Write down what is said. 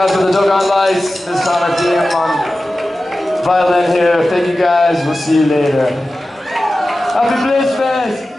guys for the Dogon Lights. This time I DM on violin here. Thank you guys. We'll see you later. Happy Bliss Fest!